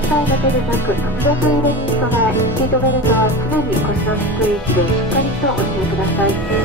着陸だけでなく、突然の揺れに備え、シートベルトは常に腰の低い位置でしっかりとお締めください。